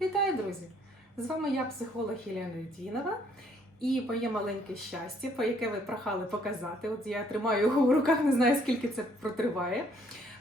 Вітаю, друзі! З вами я, психолог Єлена Літвінова. І моє маленьке щастя, по яке ви прохали показати. От я тримаю його у руках, не знаю скільки це протриває,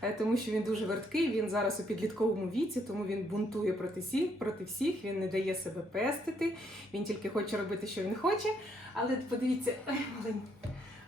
е, тому що він дуже верткий. Він зараз у підлітковому віці, тому він бунтує проти всіх, проти всіх. Він не дає себе пестити. Він тільки хоче робити, що він хоче. Але подивіться, ой, маленьке,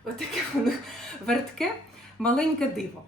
отаке воно вертке, маленьке диво.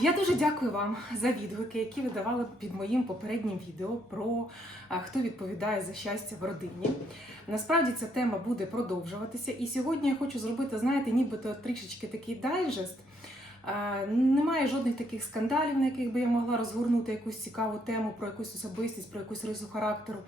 Я дуже дякую вам за відгуки, які ви давали під моїм попереднім відео про хто відповідає за щастя в родині. Насправді ця тема буде продовжуватися, і сьогодні я хочу зробити, знаєте, нібито трішечки такий дайджест. Немає жодних таких скандалів, на яких би я могла розгорнути якусь цікаву тему про якусь особистість, про якусь рису характеру.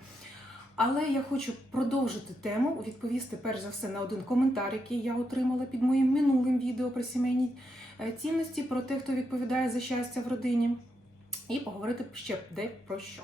Але я хочу продовжити тему, відповісти перш за все на один коментар, який я отримала під моїм минулим відео про сімейні цінності, про те, хто відповідає за щастя в родині, і поговорити ще де про що.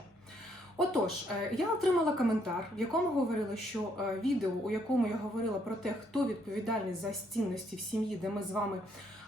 Отож, е, я отримала коментар, в якому говорила, що е, відео, у якому я говорила про те, хто відповідальний за цінності в сім'ї, де ми з вами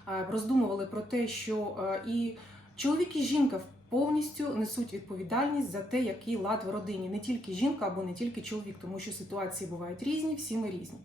е, роздумували про те, що е, і чоловік і жінка повністю несуть відповідальність за те, який лад в родині, не тільки жінка або не тільки чоловік, тому що ситуації бувають різні, всі ми різні.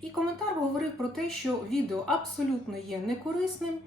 І коментар говорив про те, що відео абсолютно є некорисним.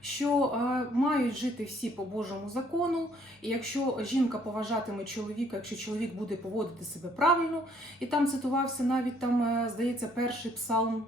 Що е, мають жити всі по Божому закону, і якщо жінка поважатиме чоловіка, якщо чоловік буде поводити себе правильно, і там цитувався навіть там, е, здається, перший псалм,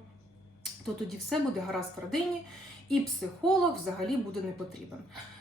то тоді все буде гаразд в родині, і психолог взагалі буде не потрібен.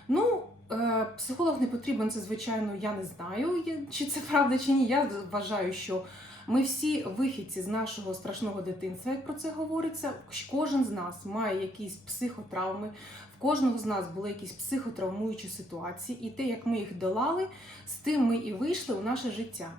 Ну, е, психолог не потрібен, це звичайно, я не знаю, чи це правда чи ні. Я вважаю, що ми всі вихідці з нашого страшного дитинства, як про це говориться. Кожен з нас має якісь психотравми, в кожного з нас були якісь психотравмуючі ситуації, і те, як ми їх долали, з тим ми і вийшли у наше життя.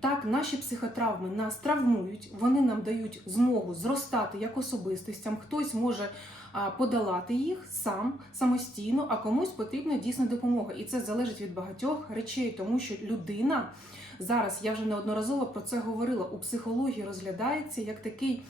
Так, наші психотравми нас травмують, вони нам дають змогу зростати як особистостям. Хтось може подолати їх сам самостійно, а комусь потрібна дійсно допомога. І це залежить від багатьох речей, тому що людина зараз, я вже неодноразово про це говорила, у психології розглядається як такий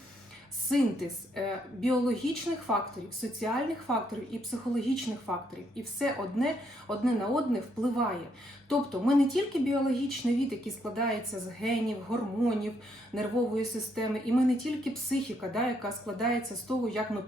синтез е, біологічних факторів, соціальних факторів і психологічних факторів. І все одне одне на одне впливає. Тобто ми не тільки біологічний від, який складається з генів, гормонів, нервової системи, і ми не тільки психіка, да, яка складається з того, як ми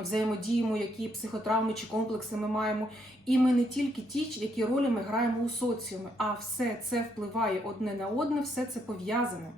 взаємодіємо, які психотравми чи комплекси ми маємо. І ми не тільки ті, які ролі ми граємо у соціумі, а все це впливає одне на одне, все це пов'язане.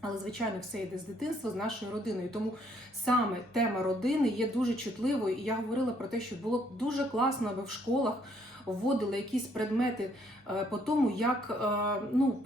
Але, звичайно, все йде з дитинства, з нашою родиною. Тому саме тема родини є дуже чутливою. І я говорила про те, що було б дуже класно, аби в школах вводили якісь предмети е, по тому, як е, ну,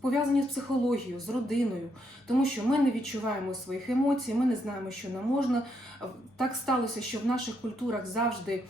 пов'язані з психологією, з родиною. Тому що ми не відчуваємо своїх емоцій, ми не знаємо, що нам можна. Е, Так сталося, що в наших культурах завжди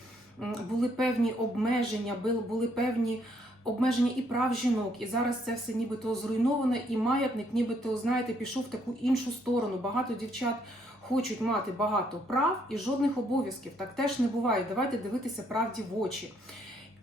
були певні обмеження, були певні обмеження і прав жінок. І зараз це все нібито зруйновано, і маятник, нібито, знаєте, пішов в таку іншу сторону. Багато дівчат хочуть мати багато прав і жодних обов'язків. Так теж не буває. Давайте дивитися правді в очі.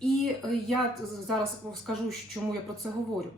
І е, я зараз скажу, чому я про це говорю.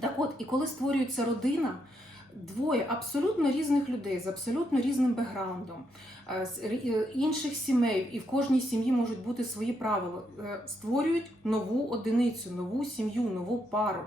Так от, і коли створюється родина, двоє абсолютно різних людей з абсолютно різним бекграундом, е, з е, інших сімей, і в кожній сім'ї можуть бути свої правила, е, створюють нову одиницю, нову сім'ю, нову пару.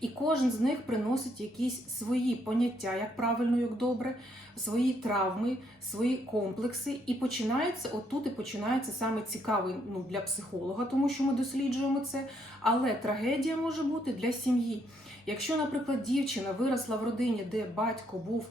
І кожен з них приносить якісь свої поняття, як правильно, як добре, свої травми, свої комплекси. І починається отут і починається саме цікавий ну, для психолога, тому що ми досліджуємо це. Але трагедія може бути для сім'ї. Якщо, наприклад, дівчина виросла в родині, де батько був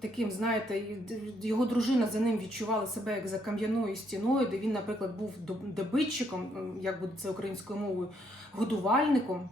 таким, знаєте, його дружина за ним відчувала себе як за кам'яною стіною, де він, наприклад, був добитчиком, як буде це українською мовою, годувальником.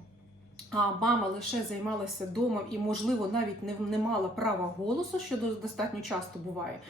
А мама лише займалася домом і, можливо, навіть не, не мала права голосу, що достатньо часто буває.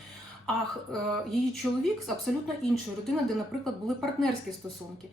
А е, її чоловік з абсолютно іншої родини, де, наприклад, були партнерські стосунки.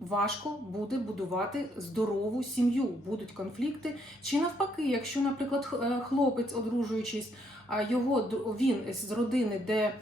Важко буде будувати здорову сім'ю, будуть конфлікти. Чи навпаки, якщо, наприклад, е, хлопець, одружуючись, його він з родини, де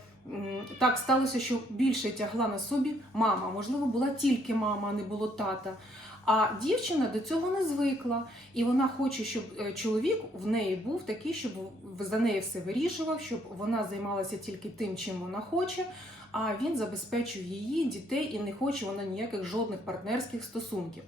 так сталося, що більше тягла на собі мама, можливо, була тільки мама, а не було тата. А дівчина до цього не звикла, і вона хоче, щоб е, чоловік в неї був такий, щоб за неї все вирішував, щоб вона займалася тільки тим, чим вона хоче. А він забезпечує її дітей і не хоче вона ніяких жодних партнерських стосунків,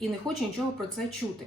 і не хоче нічого про це чути.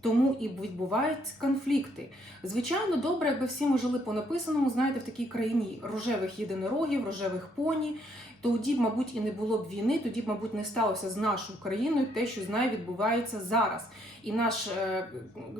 Тому і відбуваються конфлікти. Звичайно, добре, якби всі ми жили по написаному, знаєте, в такій країні рожевих єдинорогів, рожевих поні. Тоді б, мабуть, і не було б війни, тоді б, мабуть, не сталося з нашою країною те, що з нею відбувається зараз. І наш е,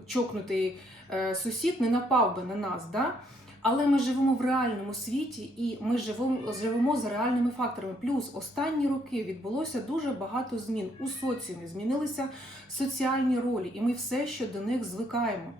чокнутий е, сусід не напав би на нас. Да? Але ми живемо в реальному світі і ми живемо, живемо за реальними факторами. Плюс останні роки відбулося дуже багато змін у соціумі, змінилися соціальні ролі, і ми все ще до них звикаємо.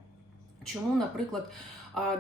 Чому, наприклад,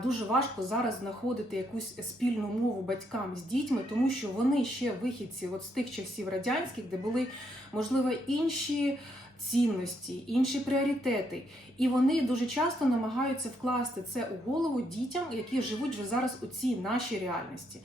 дуже важко зараз знаходити якусь спільну мову батькам з дітьми, тому що вони ще вихідці от з тих часів радянських, де були можливо інші цінності, інші пріоритети. І вони дуже часто намагаються вкласти це у голову дітям, які живуть вже зараз у цій нашій реальності.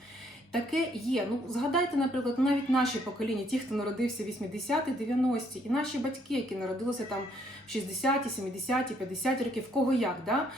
Таке є. Ну, згадайте, наприклад, навіть наші покоління, ті, хто народився в 80-ті, 90-ті, і наші батьки, які народилися там в 60-ті, 70-ті, 50-ті років, кого як, да?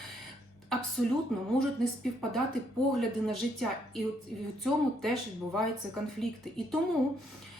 абсолютно можуть не співпадати погляди на життя. І от в цьому теж відбуваються конфлікти. І тому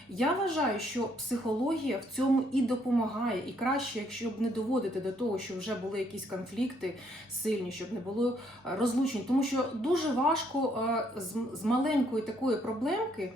я вважаю, що психологія в цьому і допомагає, і краще, якщо б не доводити до того, що вже були якісь конфлікти сильні, щоб не було е, розлучень, тому що дуже важко е, з, маленької такої проблемки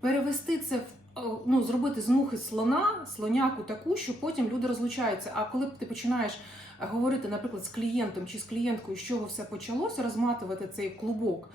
перевести це в. е, Ну, зробити з мухи слона, слоняку таку, що потім люди розлучаються. А коли ти починаєш говорити, наприклад, з клієнтом чи з клієнткою, з чого все почалося, розматувати цей клубок,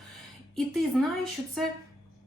і ти знаєш, що це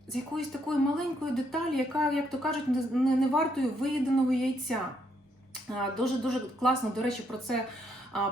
з якоїсь такої маленької деталі, яка, як то кажуть, не, не, вартою виїденого яйця. Дуже дуже класно, до речі, про це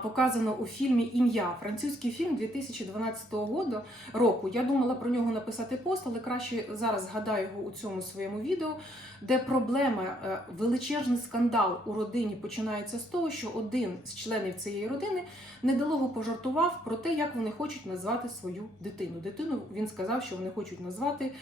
показано у фільмі Ім'я. Французький фільм 2012 году, року. Я думала про нього написати пост, але краще зараз згадаю його у цьому своєму відео, де проблема, е, величезний скандал у родині починається з того, що один з членів цієї родини недолого пожартував про те, як вони хочуть назвати свою дитину. Дитину він сказав, що вони хочуть назвати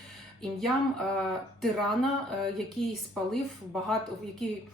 ім'ям е, тирана, е, який спалив багато, який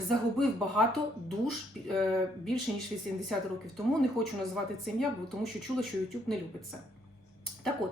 загубив багато душ е, більше ніж 80 років тому. Не хочу назвати це ім'я, тому що чула, що YouTube не любить це. Так от.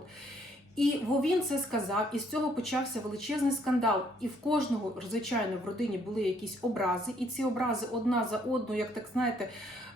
І він це сказав, і з цього почався величезний скандал. І в кожного, звичайно, в родині були якісь образи, і ці образи одна за одну, як так знаєте,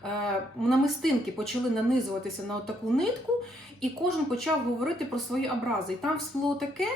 е, намистинки почали нанизуватися на таку нитку, і кожен почав говорити про свої образи. І там всплило таке,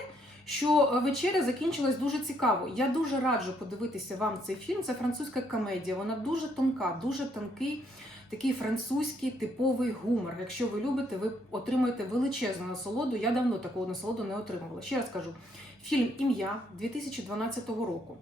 що вечеря закінчилась дуже цікаво. Я дуже раджу подивитися вам цей фільм. Це французька комедія. Вона дуже тонка, дуже тонкий. Такий французький типовий гумор. Якщо ви любите, ви отримаєте величезну насолоду. Я давно такого насолоду не отримувала. Ще раз кажу: фільм Ім'я 2012 року.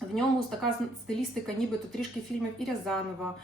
В ньому така стилістика, нібито трішки фільмів і Рязанова.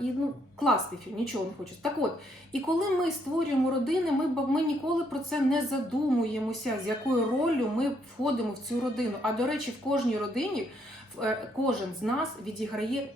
І ну, класний фільм, нічого не хочу. Так от, і коли ми створюємо родини, ми, ми ніколи про це не задумуємося, з якою ролью ми входимо в цю родину. А до речі, в кожній родині е, кожен з нас відіграє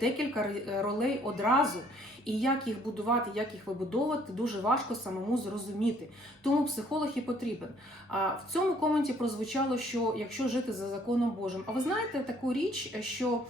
декілька ре- ролей одразу. І як їх будувати, як їх вибудовувати, дуже важко самому зрозуміти. Тому психолог і потрібен. А в цьому коменті прозвучало, що якщо жити за законом Божим. А ви знаєте таку річ, що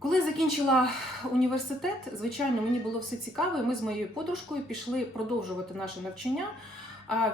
коли закінчила університет, звичайно, мені було все цікаво, ми з моєю подружкою пішли продовжувати наше навчання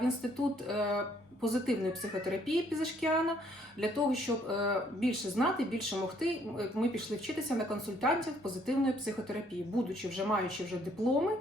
в інститут е, позитивної психотерапії Пізашкіана для того, щоб е, більше знати, більше могти. Ми пішли вчитися на консультантів позитивної психотерапії, будучи вже маючи вже дипломи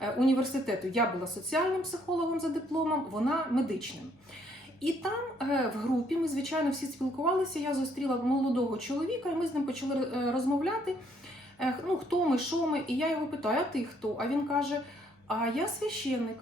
е, університету. Я була соціальним психологом за дипломом, вона медичним. І там е, в групі ми, звичайно, всі спілкувалися. Я зустріла молодого чоловіка, і ми з ним почали е, розмовляти. Е, Ну, хто ми, що ми? І я його питаю, а ти хто? А він каже: А я священник,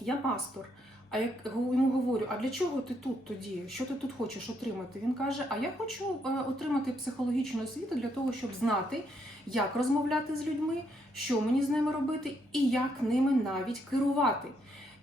я пастор. А я йому говорю: а для чого ти тут тоді? Що ти тут хочеш отримати? Він каже: А я хочу отримати психологічну освіту для того, щоб знати, як розмовляти з людьми, що мені з ними робити, і як ними навіть керувати.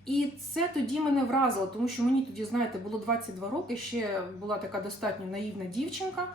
І це тоді мене вразило, тому що мені тоді, знаєте, було 22 роки, ще була така достатньо наївна дівчинка.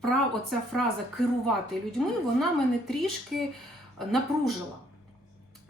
Прав, оця фраза керувати людьми, вона мене трішки напружила.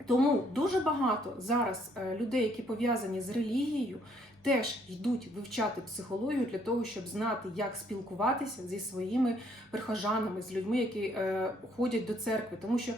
Тому дуже багато зараз е, людей, які пов'язані з релігією, теж йдуть вивчати психологію для того, щоб знати, як спілкуватися зі своїми прихожанами, з людьми, які е, ходять до церкви. Тому що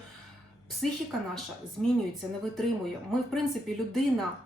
психіка наша змінюється, не витримує. Ми, в принципі, людина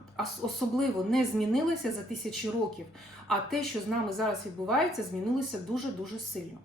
особливо не змінилася за тисячі років, а те, що з нами зараз відбувається, змінилося дуже дуже сильно.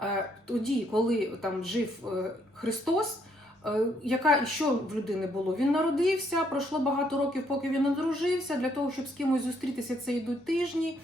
Е, Тоді, коли там жив е, Христос, е, яка що в людини було? Він народився, пройшло багато років, поки він одружився. Для того, щоб з кимось зустрітися, це йдуть тижні.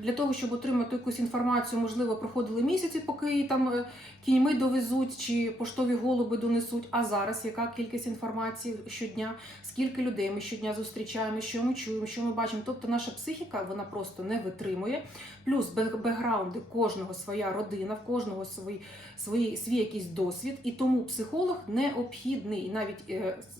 Для того, щоб отримати якусь інформацію, можливо, проходили місяці, поки її там е, кіньми довезуть чи поштові голуби донесуть. А зараз яка кількість інформації щодня, скільки людей ми щодня зустрічаємо, що ми чуємо, що ми бачимо. Тобто наша психіка вона просто не витримує. Плюс бек- бекграунди кожного своя родина, в кожного свій, свій, свій якийсь досвід, і тому психолог необхідний. І навіть е,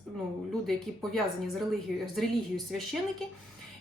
ну, люди, які пов'язані з релігією, з релігією священики,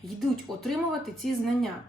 йдуть отримувати ці знання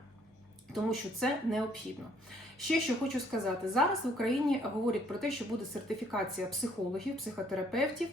тому що це необхідно. Ще що хочу сказати: зараз в Україні говорять про те, що буде сертифікація психологів, психотерапевтів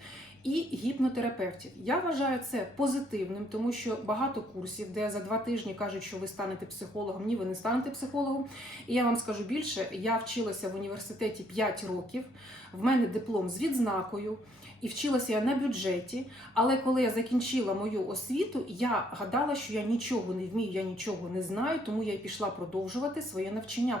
і гіпнотерапевтів. Я вважаю це позитивним, тому що багато курсів, де за два тижні кажуть, що ви станете психологом, ні, ви не станете психологом. І я вам скажу більше: я вчилася в університеті 5 років. В мене диплом з відзнакою. І вчилася я на бюджеті, але коли я закінчила мою освіту, я гадала, що я нічого не вмію, я нічого не знаю, тому я й пішла продовжувати своє навчання,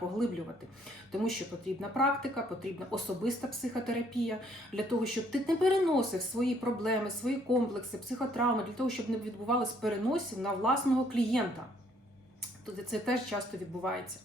поглиблювати. Тому що потрібна практика, потрібна особиста психотерапія для того, щоб ти не переносив свої проблеми, свої комплекси, психотравми, для того, щоб не відбувалось переносів на власного клієнта. Тобто це теж часто відбувається.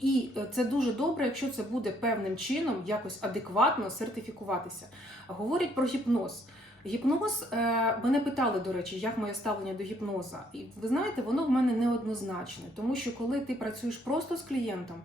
І це дуже добре, якщо це буде певним чином якось адекватно сертифікуватися. Говорять про гіпноз. Гіпноз, е, мене питали, до речі, як моє ставлення до гіпноза. І ви знаєте, воно в мене неоднозначне, тому що коли ти працюєш просто з клієнтом, е,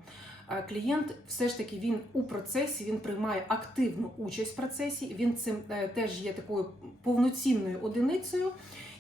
клієнт все ж таки він у процесі, він приймає активну участь в процесі, він цим е, теж є такою повноцінною одиницею.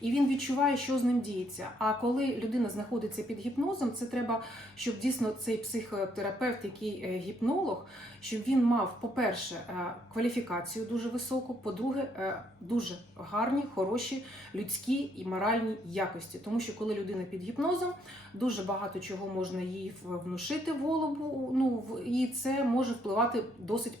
І він відчуває, що з ним діється. А коли людина знаходиться під гіпнозом, це треба, щоб дійсно цей психотерапевт, який е, гіпнолог, щоб він мав, по-перше, е, кваліфікацію дуже високу, по-друге, е, дуже гарні, хороші людські і моральні якості. Тому що коли людина під гіпнозом, дуже багато чого можна їй внушити в голову, ну і це може впливати досить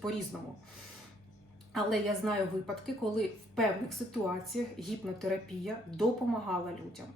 по-різному. Але я знаю випадки, коли певних ситуаціях гіпнотерапія допомагала людям.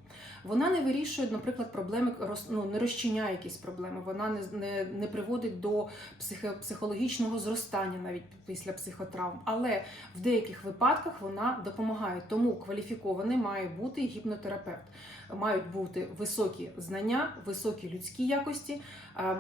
Вона не вирішує, наприклад, проблеми ну, не розчиняє якісь проблеми, вона не, не, не приводить до психо, психологічного зростання навіть після психотравм. Але в деяких випадках вона допомагає. Тому кваліфікований має бути гіпнотерапевт. Мають бути високі знання, високі людські якості.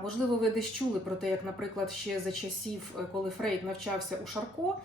Можливо, ви десь чули про те, як, наприклад, ще за часів, е, коли Фрейд навчався у Шарко.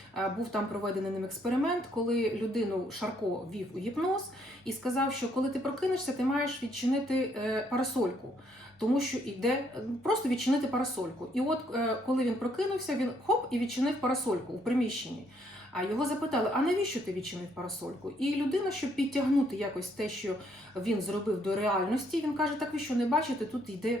Е, Був там проведений ним експеримент, коли людину Шарко вів у гіпноз і сказав, що коли ти прокинешся, ти маєш відчинити е, парасольку, тому що йде е, просто відчинити парасольку. І от коли він прокинувся, він хоп і відчинив парасольку у приміщенні. А його запитали: а навіщо ти відчинив парасольку? І людина, щоб підтягнути якось те, що він зробив до реальності, він каже: Так ви що не бачите, тут йде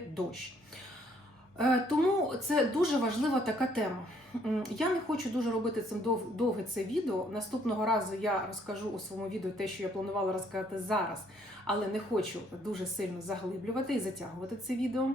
дощ. Тому це дуже важлива така тема. Я не хочу дуже робити цим дов- довге це відео. Наступного разу я розкажу у своєму відео те, що я планувала розказати зараз, але не хочу дуже сильно заглиблювати і затягувати це відео.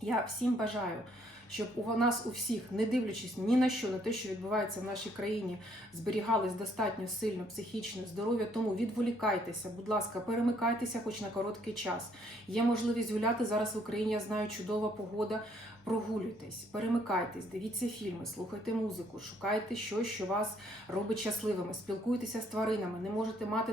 Я всім бажаю, щоб у нас у всіх, не дивлячись ні на що, на те, що відбувається в нашій країні, зберігалось достатньо сильно психічне здоров'я. Тому відволікайтеся, будь ласка, перемикайтеся хоч на короткий час. Є можливість гуляти зараз в Україні. Я знаю, чудова погода. Прогулюйтесь, перемикайтесь, дивіться фільми, слухайте музику, шукайте щось, що вас робить щасливими. Спілкуйтеся з тваринами. Не можете мати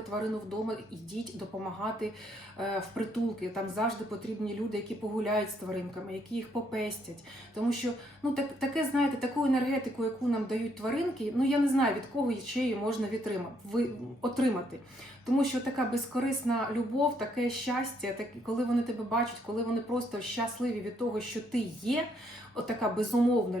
тварину вдома, ідіть допомагати е, в притулки. Там завжди потрібні люди, які погуляють з тваринками, які їх попестять. Тому що ну так таке, знаєте, таку енергетику, яку нам дають тваринки. Ну я не знаю від кого і чиї можна відтримати, ви отримати. Тому що така безкорисна любов, таке щастя, так, коли вони тебе бачать, коли вони просто щасливі від того, що ти є, отака безумовна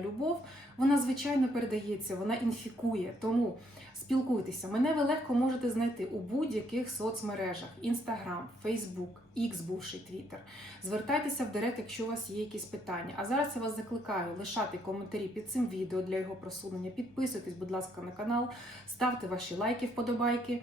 любов, вона звичайно передається, вона інфікує. Тому спілкуйтеся. Мене ви легко можете знайти у будь-яких соцмережах: Instagram, Facebook, X, бувший Twitter. Звертайтеся в директ, якщо у вас є якісь питання. А зараз я вас закликаю лишати коментарі під цим відео для його просунення. Підписуйтесь, будь ласка, на канал, ставте ваші лайки, вподобайки.